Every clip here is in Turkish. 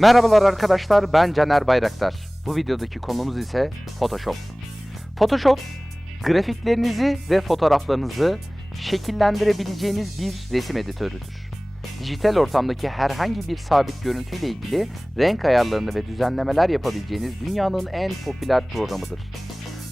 Merhabalar arkadaşlar, ben Caner Bayraktar. Bu videodaki konumuz ise Photoshop. Photoshop, grafiklerinizi ve fotoğraflarınızı şekillendirebileceğiniz bir resim editörüdür. Dijital ortamdaki herhangi bir sabit görüntüyle ilgili renk ayarlarını ve düzenlemeler yapabileceğiniz dünyanın en popüler programıdır.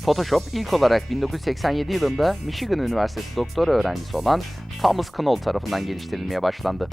Photoshop ilk olarak 1987 yılında Michigan Üniversitesi doktora öğrencisi olan Thomas Knoll tarafından geliştirilmeye başlandı.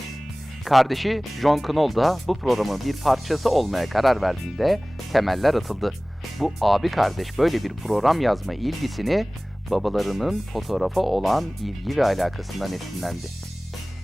Kardeşi John Knoll da bu programın bir parçası olmaya karar verdiğinde temeller atıldı. Bu abi kardeş böyle bir program yazma ilgisini babalarının fotoğrafa olan ilgi ve alakasından esinlendi.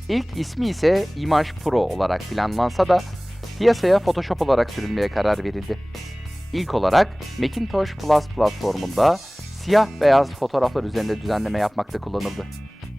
İlk ismi ise Image Pro olarak planlansa da piyasaya Photoshop olarak sürülmeye karar verildi. İlk olarak Macintosh Plus platformunda siyah beyaz fotoğraflar üzerinde düzenleme yapmakta kullanıldı.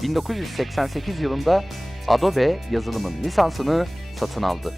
1988 yılında Adobe yazılımın lisansını satın aldı.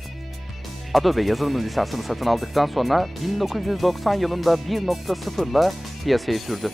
Adobe yazılımın lisansını satın aldıktan sonra 1990 yılında 1.0 ile piyasaya sürdü.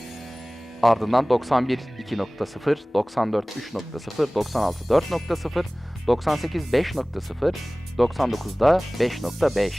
Ardından 91 2.0, 94 3.0, 96 4.0, 98 5.0, 99'da 5.5.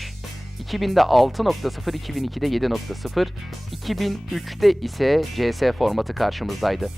2000'de 6.0, 2002'de 7.0, 2003'te ise CS formatı karşımızdaydı.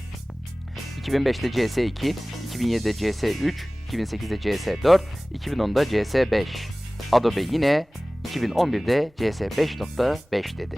2005'te CS2, 2007'de CS3, 2008'de CS4, 2010'da CS5. Adobe yine 2011'de CS5.5 dedi.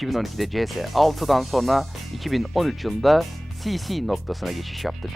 2012'de CS6'dan sonra 2013 yılında CC noktasına geçiş yaptık.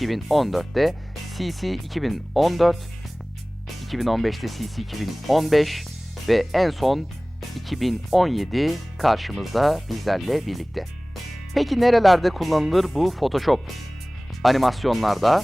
2014'te CC 2014, 2015'te CC 2015 ve en son 2017 karşımızda bizlerle birlikte. Peki nerelerde kullanılır bu Photoshop? Animasyonlarda,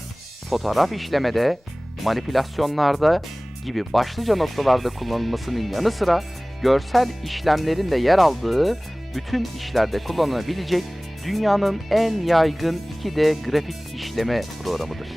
fotoğraf işlemede, manipülasyonlarda gibi başlıca noktalarda kullanılmasının yanı sıra görsel işlemlerin de yer aldığı bütün işlerde kullanılabilecek dünyanın en yaygın 2D grafik işleme programıdır.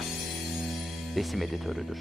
Resim editörüdür.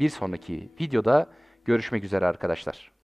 Bir sonraki videoda görüşmek üzere arkadaşlar.